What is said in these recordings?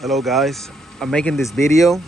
Hello guys, I'm making this video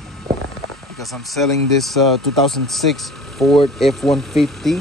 because I'm selling this uh, 2006 Ford F-150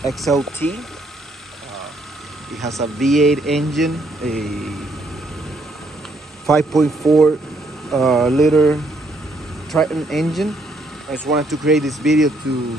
XLT. Uh, it has a V8 engine, a 5.4 uh, liter Triton engine. I just wanted to create this video to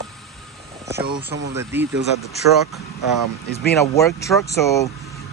show some of the details of the truck. Um, it's being a work truck, so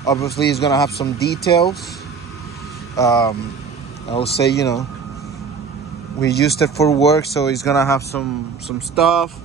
obviously it's gonna have some details. Um, I will say, you know, we used it for work, so it's gonna have some some stuff.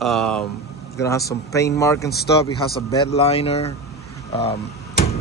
Um, it's gonna have some paint mark and stuff. It has a bed liner. Um,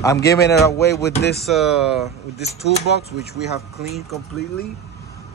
I'm giving it away with this uh, with this toolbox, which we have cleaned completely,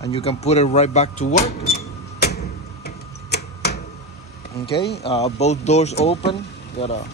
and you can put it right back to work. Okay, uh, both doors open. Gotta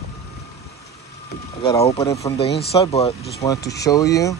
I gotta open it from the inside, but just wanted to show you.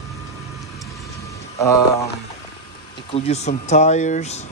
Um, it could use some tires.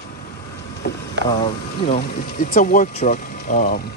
Um, you know, it, it's a work truck. Um,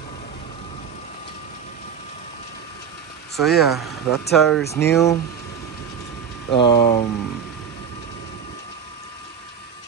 so yeah, that tire is new. Um,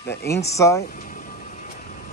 the inside,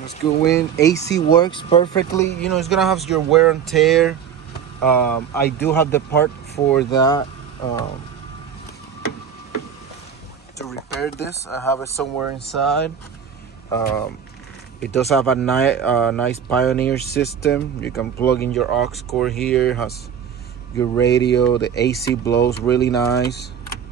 let's go in. AC works perfectly. You know, it's gonna have your wear and tear. Um, I do have the part for that. To repair this. I have it somewhere inside. Um, it does have a ni uh, nice Pioneer system. You can plug in your aux cord here. It has your radio. The AC blows really nice.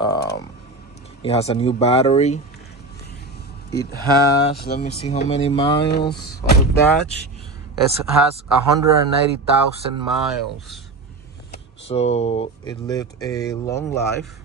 Um, it has a new battery. It has, let me see how many miles the dash. It has 190,000 miles. So it lived a long life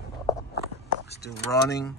still running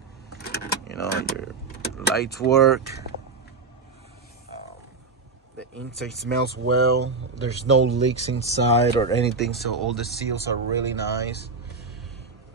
you know your lights work. Um, the inside smells well. There's no leaks inside or anything so all the seals are really nice.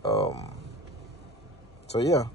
Um, so yeah.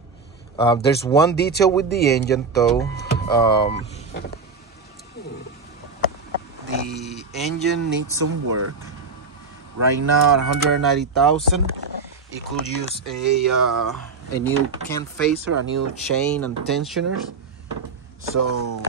Uh, there's one detail with the engine though. Um, the engine needs some work. Right now at 190,000 it could use a uh, a new cam phaser, a new chain and tensioners. So,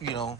you know,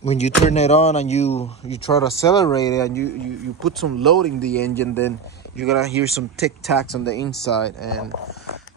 when you turn it on and you you try to accelerate it and you you, you put some load in the engine, then you're gonna hear some tic tacs on the inside, and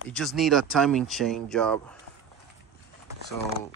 you just need a timing chain job. So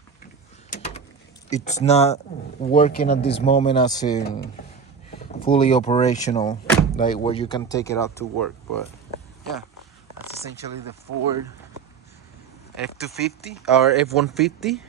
it's not working at this moment as in fully operational, like where you can take it out to work, but that's essentially the Ford F250 or F150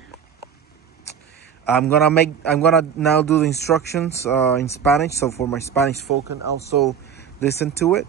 I'm gonna make I'm gonna now do the instructions uh, in Spanish so for my Spanish folk can also listen to it.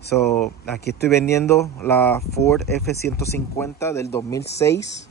So aquí estoy vendiendo la Ford F150 del 2006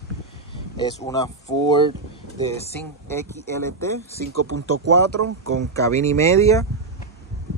es una Ford de XLT 5.4 con cabina y media.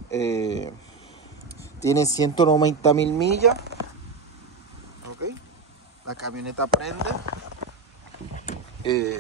Eh, tiene 190 mil millas la camioneta prende. Eh,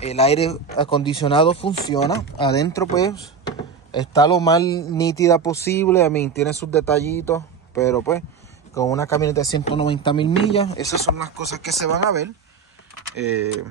el aire acondicionado funciona. Adentro pues está lo más nítida posible. A mí tiene sus detallitos pero pues con una camioneta de 190 mil millas esas son las cosas que se van a ver. Eh,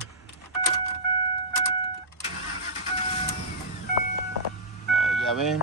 ya ven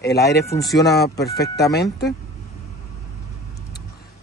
el aire funciona perfectamente.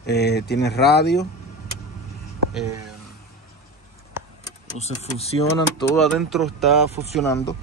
Eh, tiene radio. Eh, entonces funcionan todo adentro está funcionando.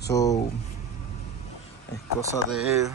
So, es cosa de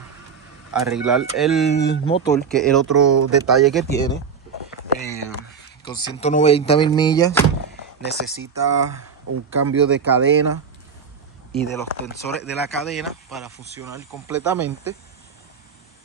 arreglar el motor que es el otro detalle que tiene. Eh, con 190 mil millas necesita un cambio de cadena y de los tensores de la cadena para funcionar completamente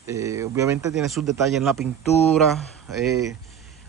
eh, obviamente tiene sus detalles en la pintura. Eh,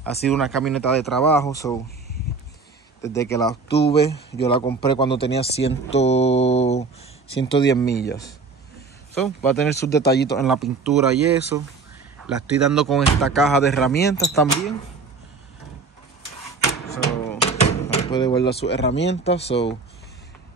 ha sido una camioneta de trabajo. So, desde que la obtuve, yo la compré cuando tenía 100, 110 millas. So, va a tener sus detallitos en la pintura y eso. La estoy dando con esta caja de herramientas también. So, puede guardar sus herramientas. So,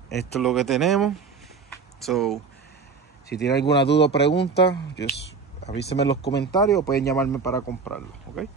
esto es lo que tenemos. So, si tiene alguna duda o pregunta, just Avísenme en los comentarios o pueden llamarme para comprarlo, ¿ok?